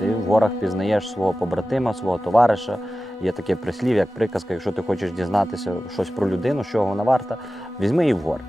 Ти в горах пізнаєш свого побратима, свого товариша. Є таке прислів, як приказка, якщо ти хочеш дізнатися щось про людину, що вона варта, візьми її в гори.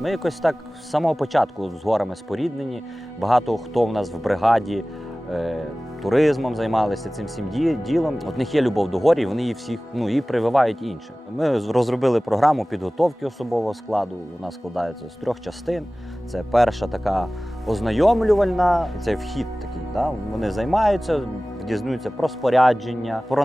Ми якось так з самого початку з горами споріднені. Багато хто в нас в бригаді е, туризмом займалися цим всім ді- ділом. От них є любов до гор, і вони її всіх ну, і прививають іншим. Ми розробили програму підготовки особового складу. Вона складається з трьох частин. Це перша така ознайомлювальна, це вхід такий. Да? Вони займаються, дізнаються про спорядження, про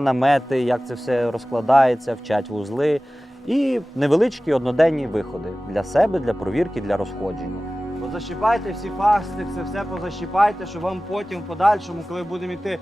намети, як це все розкладається, вчать вузли. І невеличкі одноденні виходи для себе, для провірки, для розходження. Позащіпайте всі фасти, все все позащіпайте, щоб вам потім в подальшому, коли будемо йти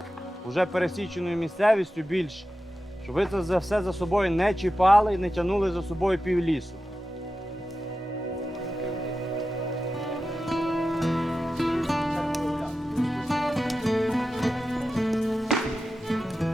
вже пересіченою місцевістю більш, щоб ви це за все за собою не чіпали і не тягнули за собою пів лісу.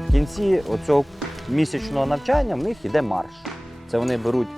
В кінці оцього місячного навчання в них іде марш. Це вони беруть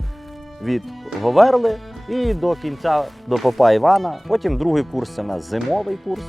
від Говерли і до кінця до Попа Івана. Потім другий курс це в нас зимовий курс,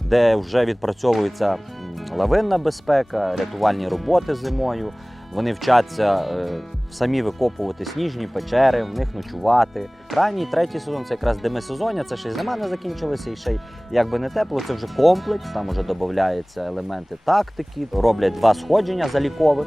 де вже відпрацьовується лавинна безпека, рятувальні роботи зимою. Вони вчаться е, самі викопувати сніжні печери, в них ночувати. Крайній третій сезон це якраз демисезоння, це ще й зима не закінчилася, і ще й якби не тепло, це вже комплекс. Там вже додаються елементи тактики, роблять два сходження залікових.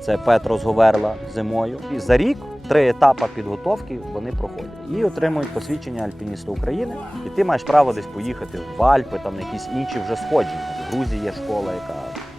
Це Петро з Говерла зимою. І за рік три етапи підготовки вони проходять і отримують посвідчення альпініста України. І ти маєш право десь поїхати в Альпи, там на якісь інші вже сходження. В Грузії є школа, яка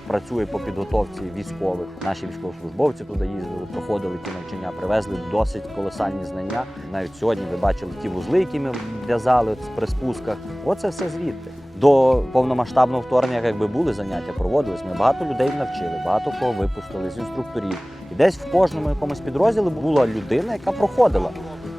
працює по підготовці військових. Наші військовослужбовці туди їздили, проходили ті навчання, привезли досить колосальні знання. Навіть сьогодні ви бачили ті вузли, які ми в'язали при спусках. Оце все звідти. До повномасштабного вторгнення, якби були заняття, проводились. Ми багато людей навчили, багато кого випустили з інструкторів. І десь в кожному якомусь підрозділі була людина, яка проходила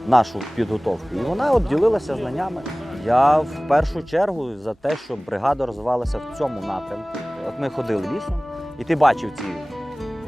нашу підготовку. І вона от ділилася знаннями. Я в першу чергу за те, щоб бригада розвивалася в цьому напрямку. От ми ходили лісом, і ти бачив ці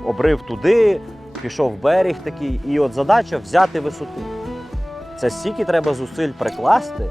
обрив туди, пішов берег такий, і от задача взяти висоту. Це стільки треба зусиль прикласти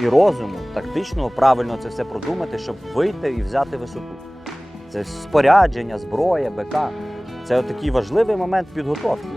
і розуму, тактичного, правильно це все продумати, щоб вийти і взяти висоту. Це спорядження, зброя, БК. Це такий важливий момент підготовки.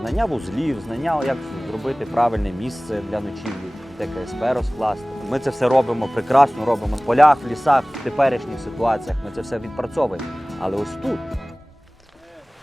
Знання вузлів, знання, як зробити правильне місце для ночівлі, ТКСП розкласти. Ми це все робимо прекрасно, робимо в полях, в лісах, в теперішніх ситуаціях. Ми це все відпрацьовуємо. Але ось тут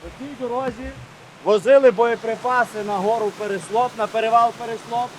По цій дорозі возили боєприпаси на гору Переслоп, на перевал Переслоп.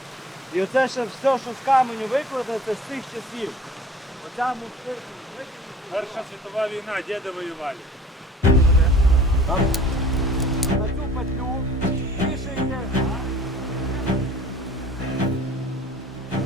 І оце ще все, що з каменю викладено, це з тих часів. Оця муци- Перша світова війна, діди воювали. на цю петлю вішаєте.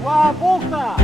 Ва, бухта!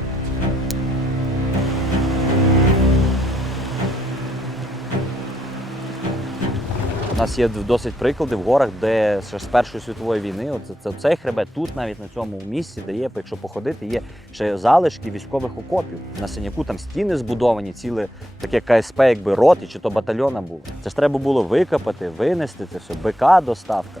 Нас є досить приклади в горах, де ще з Першої світової війни, от це, це цей хребет тут, навіть на цьому місці, де є, якщо походити, є ще залишки військових окопів. На синяку там стіни збудовані, ціле таке КСП, якби роти чи то батальйона було. Це ж треба було викопати, винести це все, БК доставка.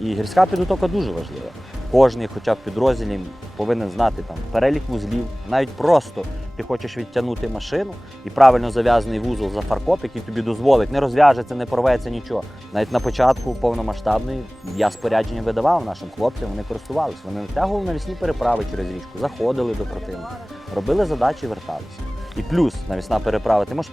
І гірська підготовка дуже важлива. Кожний, хоча б підрозділі, повинен знати там перелік вузлів. Навіть просто ти хочеш відтягнути машину і правильно зав'язаний вузол за фаркоп, який тобі дозволить, не розв'яжеться, не порветься нічого. Навіть на початку повномасштабної я спорядження видавав нашим хлопцям, вони користувалися. Вони натягували навісні переправи через річку, заходили до противника, робили задачі, верталися. І плюс навісна переправа, ти можеш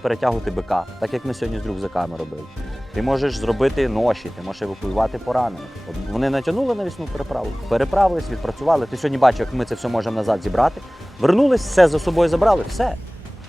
перетягувати БК, так як ми сьогодні з рюкзаками робили. Ти можеш зробити ноші, ти можеш евакуювати поранених. От вони натягнули навісну переправу, переправились, відпрацювали. Ти сьогодні бачив, як ми це все можемо назад зібрати. Вернулись, все за собою забрали, все.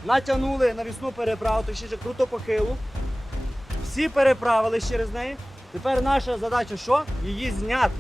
Натягнули навісну переправу, точніше круто похилу. Всі переправились через неї. Тепер наша задача що? Її зняти.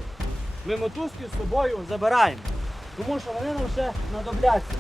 Ми мотузки з собою забираємо. Тому що вони нам ще знадобляться.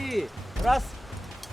І раз,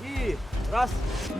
і раз.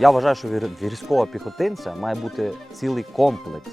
Я вважаю, що військового піхотинця має бути цілий комплекс.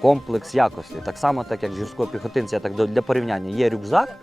Комплекс якості. Так само, так як гірського піхотинця, так для порівняння є рюкзак,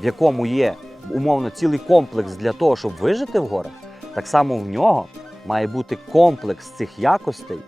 в якому є умовно цілий комплекс для того, щоб вижити в горах. Так само в нього має бути комплекс цих якостей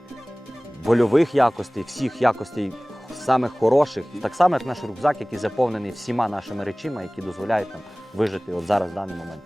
больових якостей, всіх якостей самих хороших. Так само, як наш рюкзак, який заповнений всіма нашими речима, які дозволяють нам вижити от зараз в даний момент.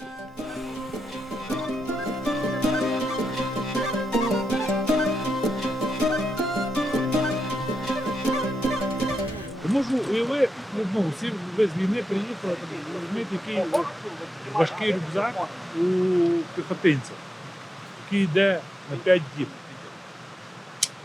Можу уяви, ну, всі ви з війни приїхали, розумієте, який важкий рюкзак у піхотинця, який йде на 5 діб.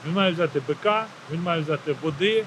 Він має взяти БК, він має взяти води,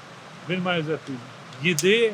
він має взяти їди,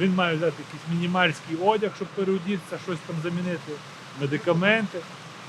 він має взяти якийсь мінімальський одяг, щоб переодітися, щось там замінити, медикаменти.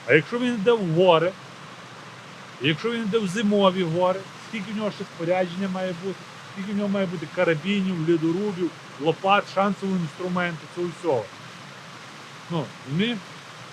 А якщо він йде в гори, якщо він йде в зимові гори, скільки в нього ще спорядження має бути, скільки в нього має бути карабінів, лідорубів, лопат, шансового інструменту, цього всього. Ну, розумієш?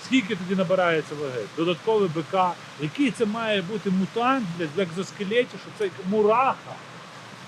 Скільки тоді набирається ваги? Додатковий БК. Який це має бути мутант блядь, в екзоскелеті, що це мураха.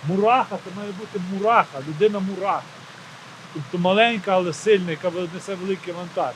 Мураха, це має бути мураха, людина мураха. Тобто маленька, але сильна, яка несе великий вантаж.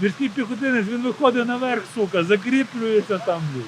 Мірський піхотинець, він виходить наверх, сука, закріплюється там, блядь.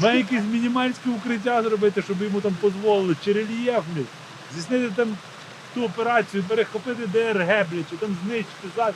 Має якесь мінімальське укриття зробити, щоб йому там дозволили, чи рельєф, блядь. Здійснити там ту операцію, перехопити ДРГ, блядь, чи там знищити засіб.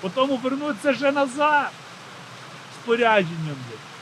Потім вернутися ще назад з порядженням.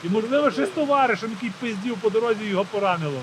І можливо ще з товаришем, який пиздів по дорозі його поранило.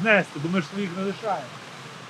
Знести, бо ми ж своїх не лишаємо.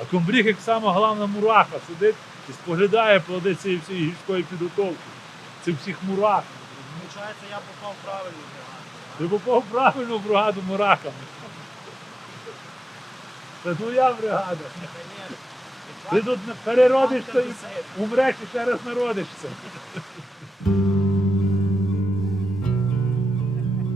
А комбріг, як сама головна мураха, сидить і споглядає плоди цієї всієї гірської підготовки. Цих всіх мурах. Виходить, я попав правильно. Ти попав правильно в бригаду мурахами. Це твоя бригада. Ти тут переродишся і умреш і ще раз народишся.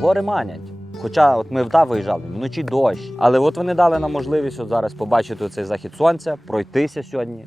Гори манять. Хоча от ми вда виїжджали, вночі дощ. Але от вони дали нам можливість от зараз побачити цей захід сонця, пройтися сьогодні,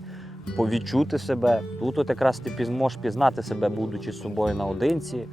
повідчути себе. Тут от якраз ти піз- можеш пізнати себе, будучи з собою наодинці,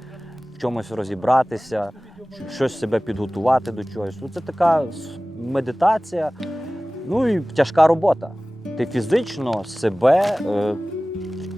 в чомусь розібратися, щось себе підготувати до чогось. Ну, Це така медитація, ну і тяжка робота. Ти фізично себе е,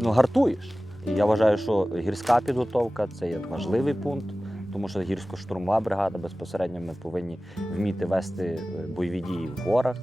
ну, гартуєш. І я вважаю, що гірська підготовка це є важливий пункт тому що гірсько-штурмова бригада безпосередньо ми повинні вміти вести е, бойові дії в горах.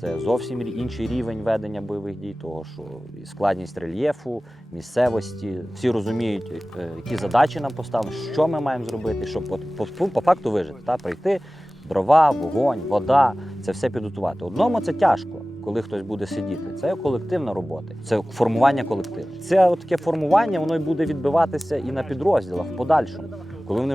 Це зовсім інший рівень ведення бойових дій, того що і складність рельєфу, місцевості. Всі розуміють, е, які задачі нам поставили, що ми маємо зробити, щоб по, по, по факту вижити. Та? Прийти, дрова, вогонь, вода це все підготувати. Одному це тяжко, коли хтось буде сидіти. Це колективна робота, це формування колективу. Це таке формування, воно й буде відбиватися і на підрозділах в подальшому. Коли вони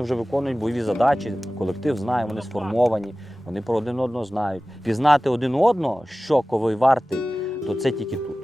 вже виконують бойові задачі, колектив знає, вони сформовані, вони про один одного знають. Пізнати один одного, що ковий вартий, то це тільки тут.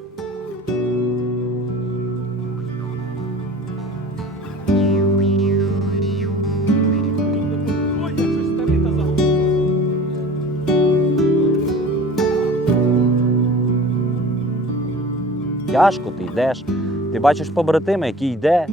Тяжко, ти йдеш. Ти бачиш побратима, який йде,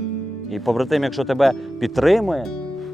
і побратим, якщо тебе підтримує,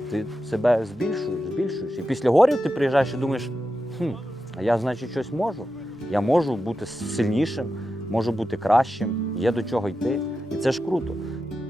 ти себе збільшуєш, збільшуєш. І після горів ти приїжджаєш і думаєш, хм, а я, значить, щось можу. Я можу бути сильнішим, можу бути кращим, є до чого йти. І це ж круто.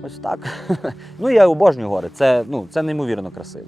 Ось так. ну я обожнюю гори. Це, ну, це неймовірно красиво.